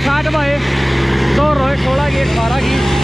साठ बाए दो रोए सोलह की अठारह की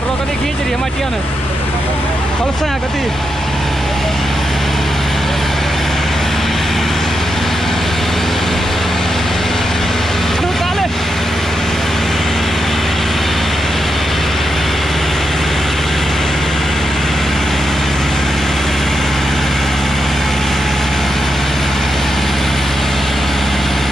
रोकने खींच रही है मटिया ने फलसा गति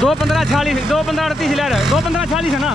दो पंद्रह छियालीस दो पंद्रह अड़तीस ले रहे। दो पंद्रह छियालीस है ना?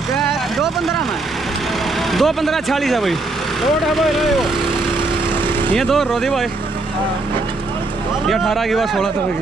दो पंद्रह में? दो पंद्रह छियालीस है भाई। ये दो रोदी भाई। ये अठारह की बात सोलह था भाई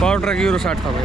पाउडर की यूरो साठ था भाई।